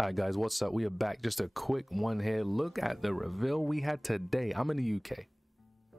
All right, guys, what's up? We are back. Just a quick one here. Look at the reveal we had today. I'm in the UK.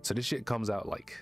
So this shit comes out like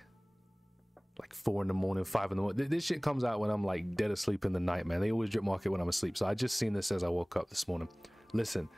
like four in the morning, five in the morning. This shit comes out when I'm like dead asleep in the night, man. They always drip market when I'm asleep. So I just seen this as I woke up this morning. Listen,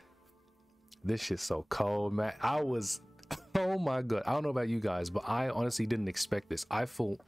this shit's so cold, man. I was, oh my god. I don't know about you guys, but I honestly didn't expect this. I thought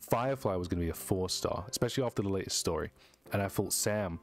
Firefly was going to be a four star, especially after the latest story, and I thought Sam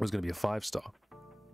was going to be a five star.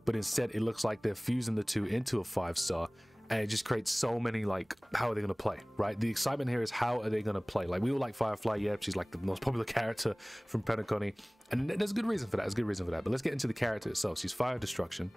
But instead, it looks like they're fusing the two into a five star, and it just creates so many like how are they going to play right? The excitement here is how are they going to play? Like we all like firefly yeah she's like the most popular character from Penacony and there's a good reason for that there's a good reason for that but let's get into the character itself. She's fire destruction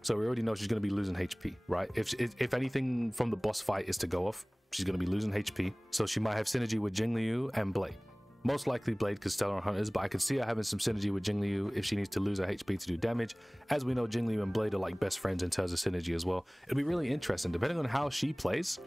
so we already know she's going to be losing hp right? If, if if anything from the boss fight is to go off she's going to be losing hp so she might have synergy with jingliu and blade most likely Blade because Stellaron Hunters, but I could see her having some synergy with Jingliu if she needs to lose her HP to do damage. As we know, Jingliu and Blade are like best friends in terms of synergy as well. It'd be really interesting. Depending on how she plays,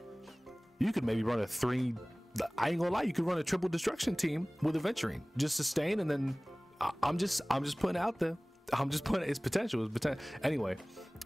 you could maybe run a three... I ain't gonna lie, you could run a triple destruction team with Aventurine. Just sustain and then... I'm just I'm just putting out there. I'm just putting its potential. Its. Anyway,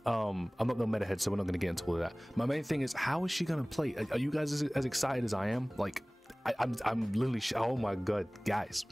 um, I'm not no meta head, so we're not gonna get into all of that. My main thing is, how is she gonna play? Are you guys as, as excited as I am? Like, I, am I'm, I'm literally, oh my god, guys.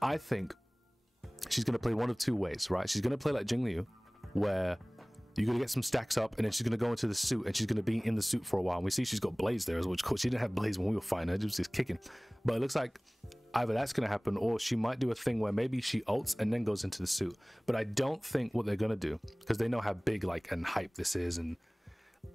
I think she's going to play one of two ways, right? She's going to play like Jing Liu, where you're going to get some stacks up, and then she's going to go into the suit, and she's going to be in the suit for a while. And we see she's got Blaze there as well, which she didn't have Blaze when we were fighting her, she was just kicking. But it looks like either that's going to happen, or she might do a thing where maybe she ults and then goes into the suit. But I don't think what they're going to do, because they know how big like and hype this is, and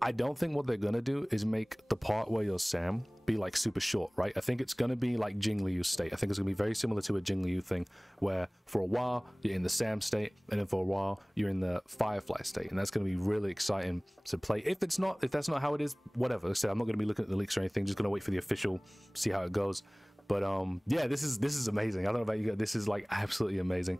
I don't think what they're going to do is make the part where you're Sam be like super short, right? I think it's going to be like Jingliu's state. I think it's going to be very similar to a Jingliu thing where for a while you're in the Sam state and then for a while you're in the Firefly state. And that's going to be really exciting to play. If it's not, if that's not how it is, whatever. So I'm not going to be looking at the leaks or anything. Just going to wait for the official, see how it goes. But um, yeah, this is this is amazing. I don't know about you guys. This is like absolutely amazing.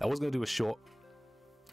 I was going to do a short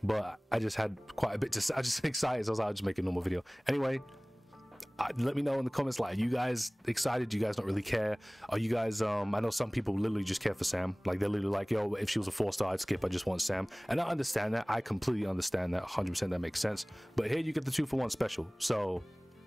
but I just had quite a bit to say. I was just excited, so I was like, I'll just make a normal video. Anyway, uh, let me know in the comments like you guys excited do you guys not really care are you guys um i know some people literally just care for sam like they're literally like yo if she was a four star i'd skip i just want sam and i understand that i completely understand that 100 percent that makes sense but here you get the two for one special so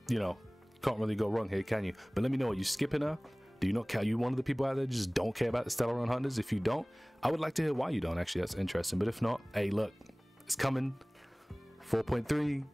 you know can't really go wrong here can you but let me know are you skipping her do you not care? Are you one of the people out there just don't care about the Stellaron Hunters? If you don't, I would like to hear why you don't. Actually, that's interesting. But if not, hey, look, it's coming. 4.3.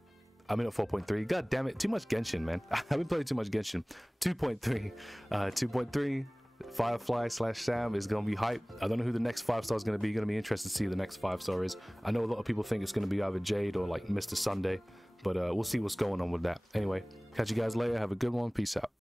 I'm in at 4.3. God damn it. Too much Genshin, man. I've been playing too much Genshin. 2.3. Uh, 2.3. Firefly slash Sam is going to be hype. I don't know who the next five star is going to be. Going to be interested to see who the next five star is. I know a lot of people think it's going to be either Jade or like Mr. Sunday, but uh, we'll see what's going on with that. Anyway, catch you guys later. Have a good one. Peace out.